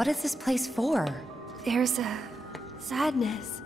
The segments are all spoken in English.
What is this place for? There's a sadness.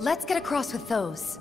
Let's get across with those.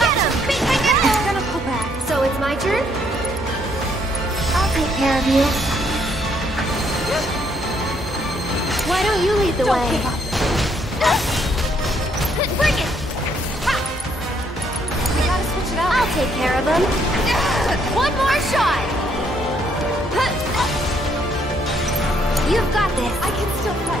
got this. I can still fight.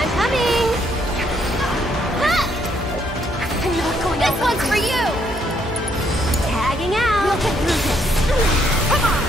I'm coming. I'm not going This one's for you. Tagging out. We'll get through this. Come on.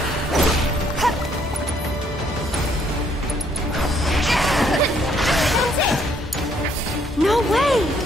That's it. No way.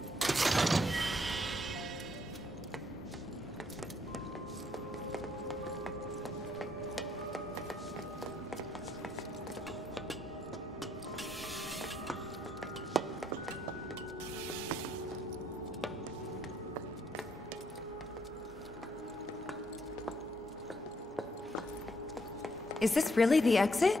this really the exit?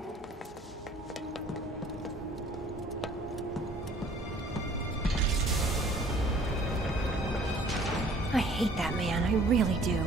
I hate that man, I really do.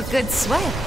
A good sweat.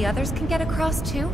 The others can get across too?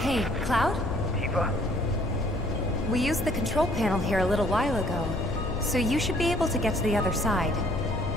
Hey, Cloud? Tifa? We used the control panel here a little while ago, so you should be able to get to the other side.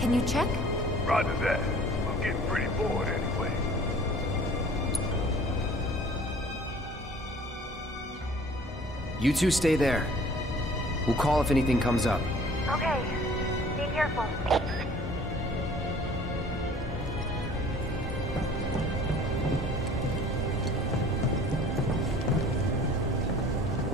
Can you check? Roger that. I'm getting pretty bored anyway. You two stay there. We'll call if anything comes up. Okay, be careful.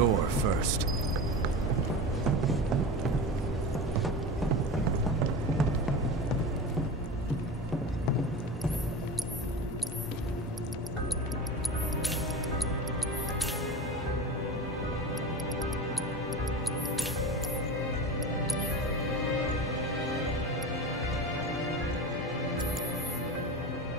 Door first.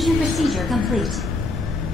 Procedure complete.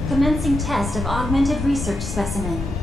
Commencing test of augmented research specimen.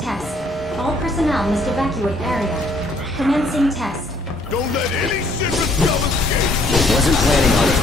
Test. All personnel must evacuate area. Commencing test. Don't let any shit rebel escape! Wasn't planning on it.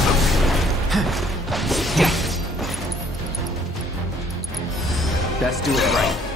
Best do it right.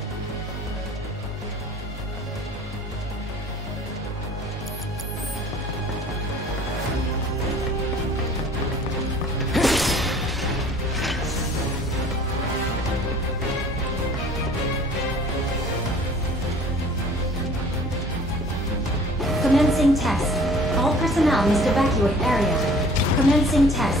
Test. All personnel must evacuate area. Commencing test.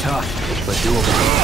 Tough, but doable.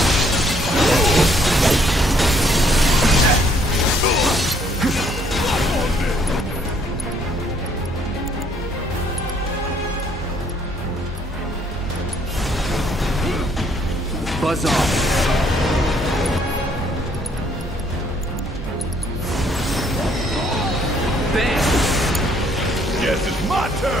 Bring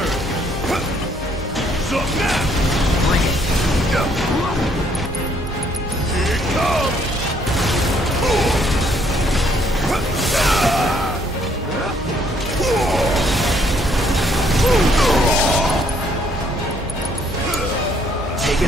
it.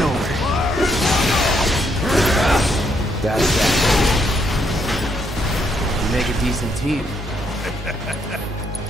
over. That's that. You make a decent team.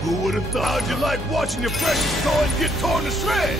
Who would have thought you like watching your precious toys get torn to shreds?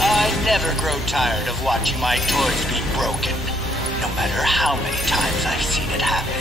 I never grow tired of watching my toys be broken, no matter how many times I've seen it happen.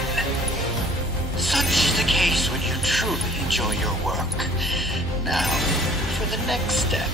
Such is the case when you truly enjoy your work. Now, for the next step.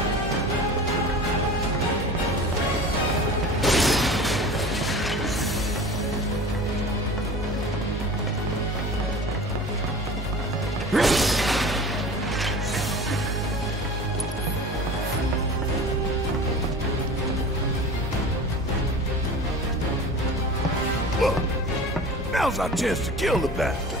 Our chance to kill the bastard.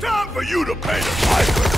Time for you to pay the piper!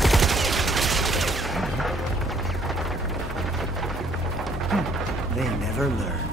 Hmm. They never learn.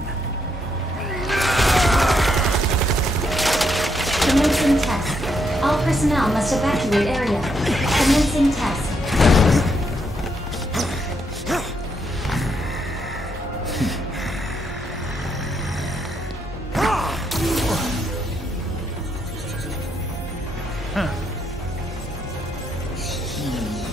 Dimension test. All personnel must evacuate area.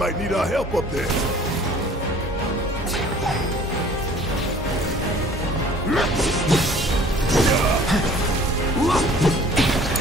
might need our help up there.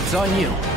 It's on you.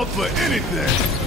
up for anything.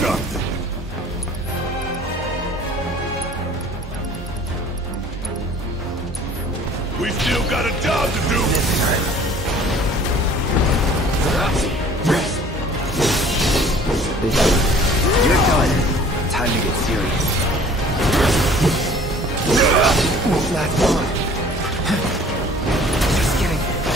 Shut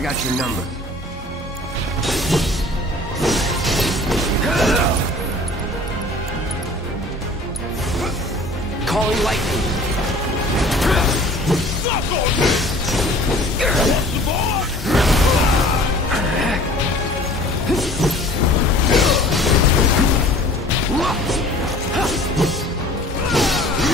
I got your number.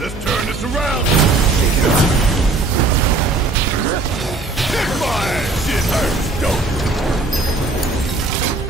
Let's turn this around! Kick my ass! Hurts, don't?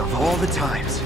Of all the times.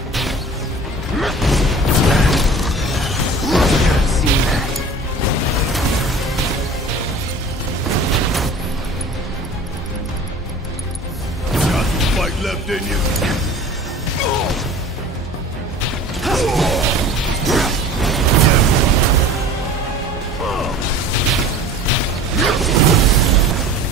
Fight left in you.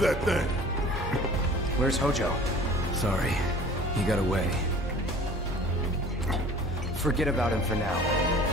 That thing? Where's Hojo? Sorry, he got away. Forget about him for now.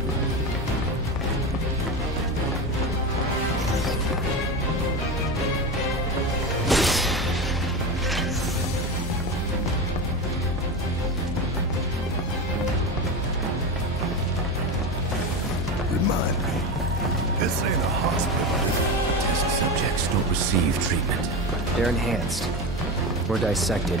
Dissected.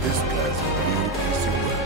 This guy's a real piece of work.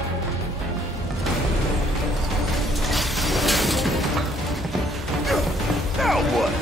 Now what?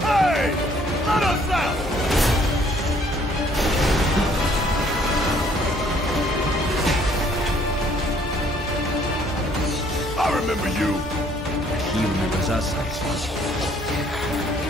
Hey! Let us out! I remember you. He remembers us, I suppose.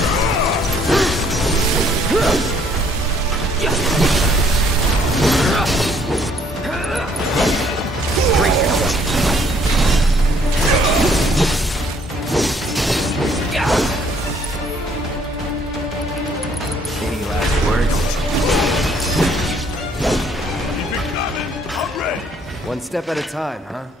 Step at a time, huh?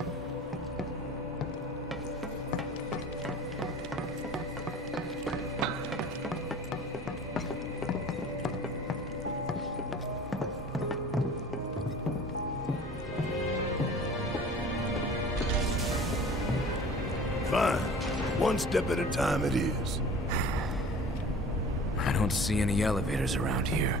Time it is. I don't see any elevators around here.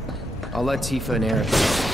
I'll let Tifa and Aerith.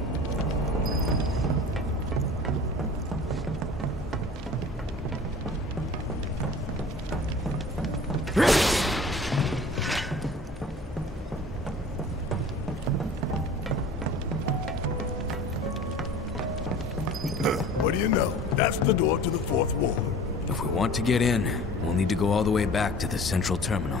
What do you know? That's the door to the fourth ward. If we want to get in, we'll need to go all the way back to the central terminal.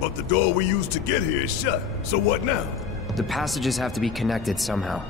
But the door we used to get here is shut. So what now? The passages have to be connected somehow.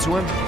to him.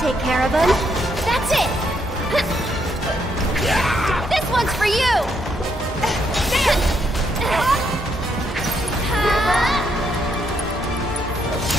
Take care of them. That's it! This one's for you!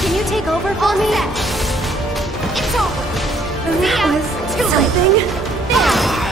Can you take over for All me? Set. It's over! That was something. There.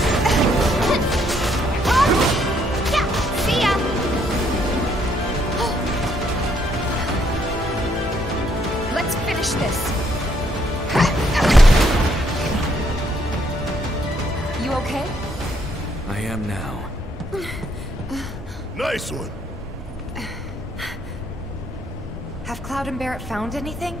Barret found anything?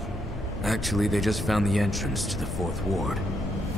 Actually, they just found the entrance to the Fourth Ward.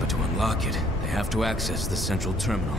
But to unlock it, they have to access the central terminal,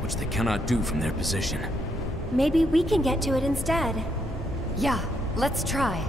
which they cannot do from their position. Maybe we can get to it instead. Yeah, let's try.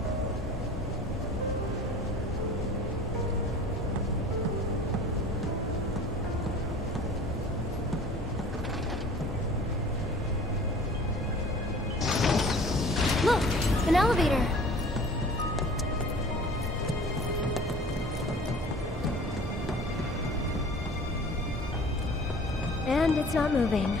It's not moving.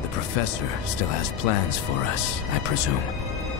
The professor still has plans for us, I presume.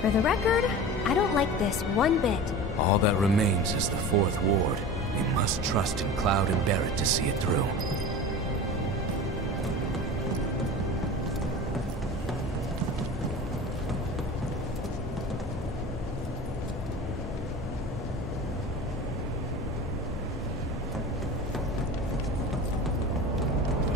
For the record, I don't like this one bit. All that remains is the Fourth Ward. We must trust in Cloud and Barret to see it through.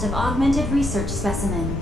Test of augmented research specimen.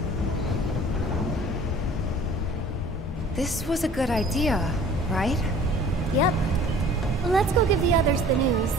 This was a good idea, right? Yep. Let's go give the others the news.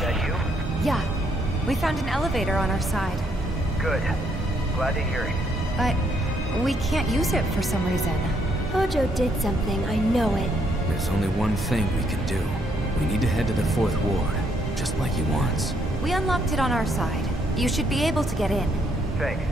That you? Yeah. We found an elevator on our side. Good. Glad to hear it. But we can't use it for some reason. Hojo did something, I know it. There's only one thing we can do. We need to head to the Fourth Ward, just like he wants. We unlocked it on our side. You should be able to get in. Thanks.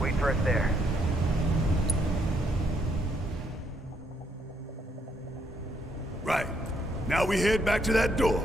Wait for us there. Right. Now we head back to that door.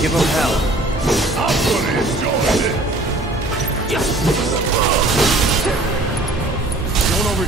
Give him hell.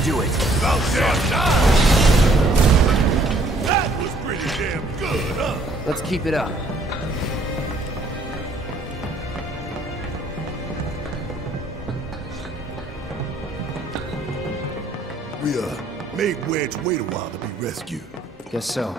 do it. About damn time. That was pretty damn good, huh? Let's keep it up. We, uh, made Wedge wait a while to be rescued. Guess so.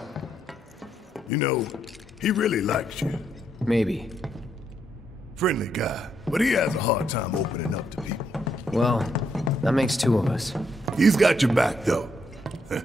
You know, he really likes you. Maybe. Friendly guy, but he has a hard time opening up to people. Well, that makes two of us. He's got your back, though.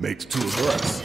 Makes two of us.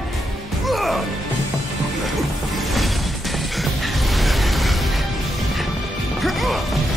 dead! Ugh.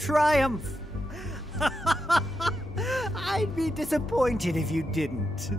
triumph. I'd be disappointed if you didn't.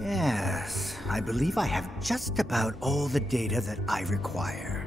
Yes, I believe I have just about all the data that I require.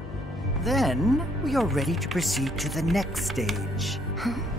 Then we are ready to proceed to the next stage.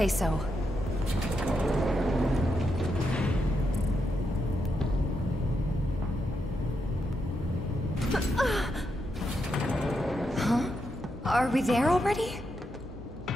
say so. Huh? Are we there already?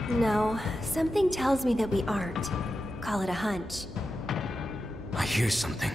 No, something tells me that we aren't. Call it a hunch. I hear something.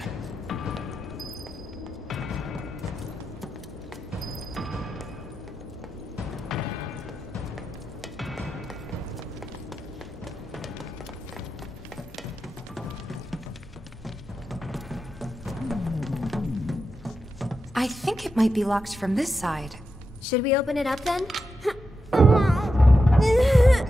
Might be locked from this side. Should we open it up then?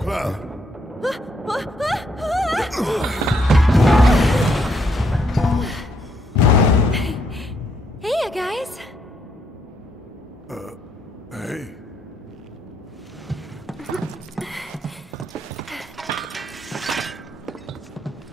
Cloud, Hey, you guys! Uh, hey.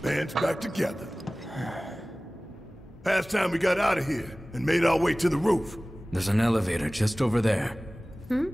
Band's back together. Past time we got out of here and made our way to the roof. There's an elevator just over there. Hmm?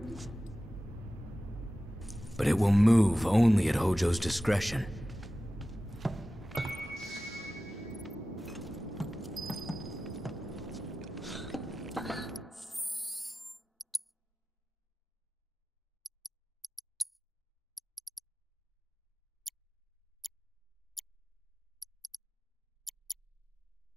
But it will move only at Hojo's discretion.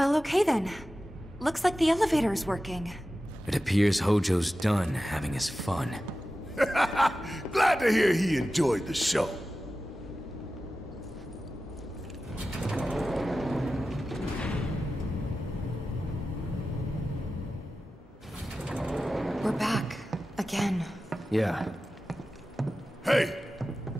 Well, okay then. Looks like the elevator's working. It appears Hojo's done having his fun. Glad to hear he enjoyed the show.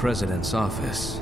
President's office,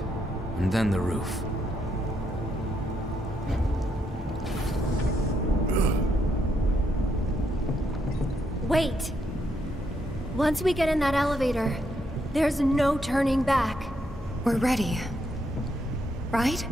and then the roof. Wait. Once we get in that elevator, there's no turning back. We're ready. Right?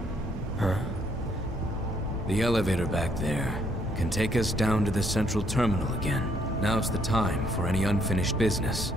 Huh? The elevator back there can take us down to the central terminal again. Now's the time for any unfinished business.